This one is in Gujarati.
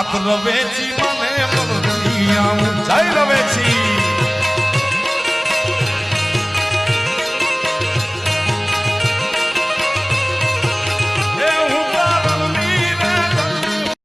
લાખ રવેચી મને મળતી આવું.